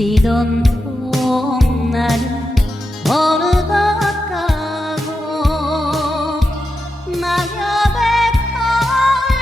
뛰던 봄날은 어느 가까고 낙엽의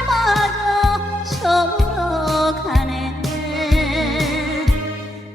칼마저 저물어 가네.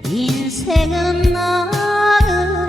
인생은 나그네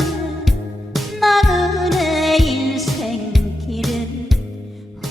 나그네 인생길은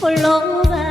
홀로 갈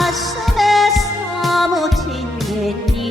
가슴에 사무친 웬일인데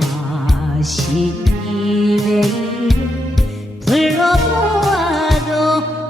다시 님의 이름 불러보아도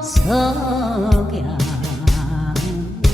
석양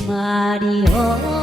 말이 없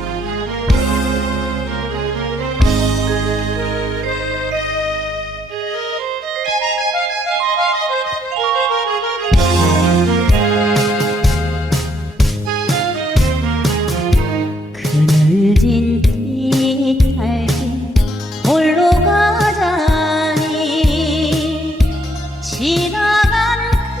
지나간 그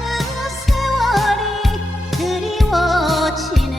세월이 그리워지네.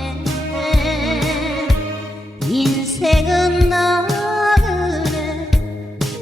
인생은 나그네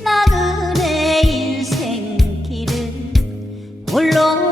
나그네 인생길은. 홀로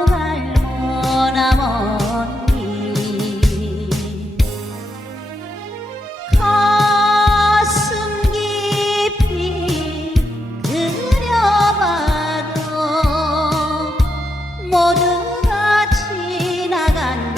모두가 지나간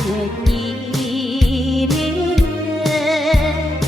옛일인데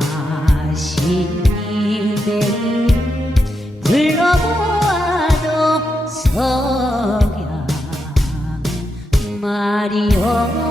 다시 이별을 불러보아도 석양 말이여